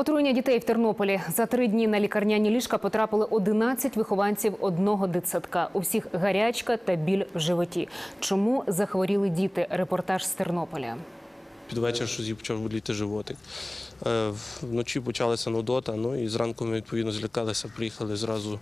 Отруєння дітей в Тернополі за три дні на лікарняні ліжка потрапили 11 вихованців одного дитсадка. У всіх гарячка та біль в животі. Чому захворіли діти? Репортаж з Тернополя. Під вечір щось почав боліти животик. Е, Вночі почалася нудота, ну і зранку ми відповідно злякалися, приїхали зразу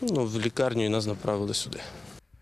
ну, в лікарню і нас направили сюди.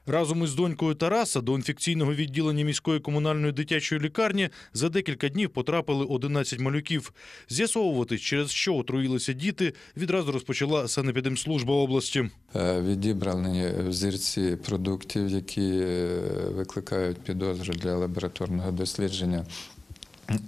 Разом із донькою Тараса до інфекційного відділення міської комунальної дитячої лікарні за декілька днів потрапили 11 малюків. З'ясовувати, через що отруїлися діти, відразу розпочала санепідемслужба області. Е, Відібрані взірці продуктів, які е, викликають підозру для лабораторного дослідження.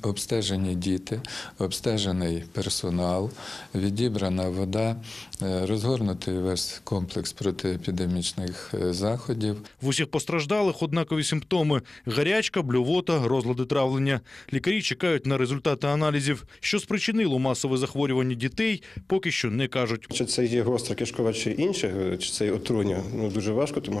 Обстежені діти, обстежений персонал, відібрана вода, е, розгорнутий весь комплекс протиепідемічних е, заходів. В усіх постраждалих однакові симптоми: гарячка, блювота, розлади травлення. Лікарі чекають на результати аналізів. Що спричинило масове захворювання дітей, поки що не кажуть. Чи це є гостра кишкова чи інше, чи це є отруєння, ну дуже важко, тому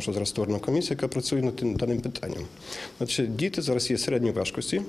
що зараз створена комісія, яка працює над тим даним питанням. Значить, діти зараз є середньої важкості.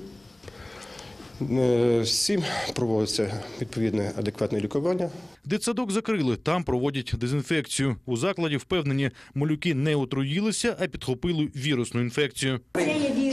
Е, Всім проводиться відповідне адекватне лікування. Дитсадок закрили, там проводять дезінфекцію. У закладі впевнені, малюки не отруїлися, а підхопили вірусну інфекцію.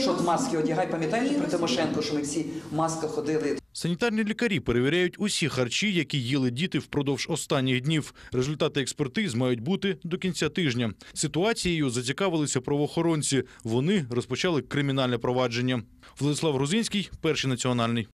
Що маски одягай, пам'ятаєте про Тимошенко, що ми всі в масках ходили. Санітарні лікарі перевіряють усі харчі, які їли діти впродовж останніх днів. Результати експертиз мають бути до кінця тижня. Ситуацією зацікавилися правоохоронці. Вони розпочали кримінальне провадження. Владислав Грузинський, перший національний.